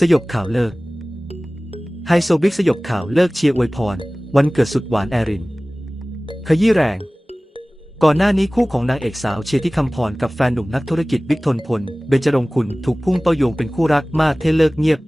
สยบข่าวเลิก ไฮโซบิ๊กสยบข่าวเลิกเชียร์อวยพร วันเกิดสุดหวานแอริน ขยี้แรง ก่อนหน้านี้คู่ของนางเอกสาวเชียร์ที่คำพรกับแฟนหนุ่มนักธุรกิจบิ๊กทนพล เบญจรงคุณถูกพุ่งเป้าโยงเป็นคู่รักมากเทเลิกเงียบ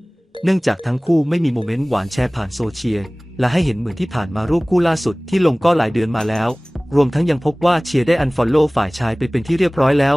เนื่องจากทั้งคู่ไม่มีโมเมนต์หวานแชร์ผ่านโซเชียลและให้เห็นเหมือนที่ผ่านมารูปคู่ล่าสุดที่ลงก็หลายเดือนมาแล้ว รวมทั้งยังพบว่าเชียร์ได้อันฟอลโล่ฝ่ายชายไปเป็นที่เรียบร้อยแล้ว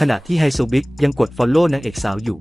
ขณะที่ไฮโซบิ๊กยังกดฟอลโล่นางเอกสาวอยู่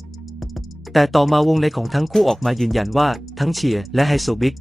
แต่ต่อมาวงในของทั้งคู่ออกมายืนยันว่าทั้งเชียร์และไฮโซบิ๊ก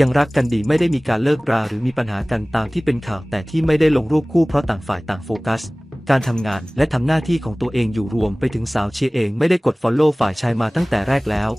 ยังรักกันดีไม่ได้มีการเลิกราหรือมีปัญหากันตามที่เป็นข่าวแต่ที่ไม่ได้ลงรูปคู่เพราะต่างฝ่ายต่างโฟกัส การทำงานและทำหน้าที่ของตัวเองอยู่รวมไปถึงสาวเชียร์เองไม่ได้กดฟอลโล่ฝ่ายชายมาตั้งแต่แรกแล้ว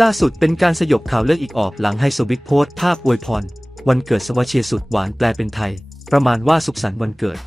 ล่าสุดเป็นการสยบข่าวเลิกอีกออกหลังไฮโซบิ๊กโพสต์ภาพอวยพร วันเกิดสวาเชียร์สุดหวานแปลเป็นไทย ประมาณว่าสุขสันต์วันเกิด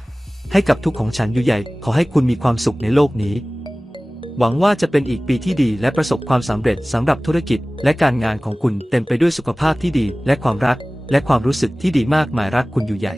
ให้กับทุกของฉันอยู่ใหญ่ ขอให้คุณมีความสุขในโลกนี้ หวังว่าจะเป็นอีกปีที่ดีและประสบความสำเร็จสำหรับธุรกิจ และการงานของคุณเต็มไปด้วยสุขภาพที่ดีและความรัก และความรู้สึกที่ดีมากมายรักคุณอยู่ใหญ่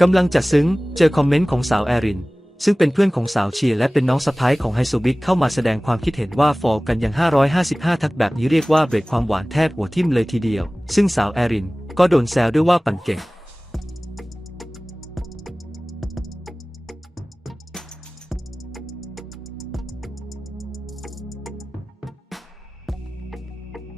กำลังจะซึ้งเจอคอมเมนต์ของสาวแอริน ซึ่งเป็นเพื่อนของสาวเชียร์และเป็นน้องสะพ้ายของไฮโซบิ๊กเข้ามาแสดงความคิดเห็นว่าฟอลกันอย่าง 555 ทักแบบนี้เรียกว่าเบรกความหวานแทบหัวทิ่มเลยทีเดียว ซึ่งสาวแอรินก็โดนแซวด้วยว่าปั่นเก่ง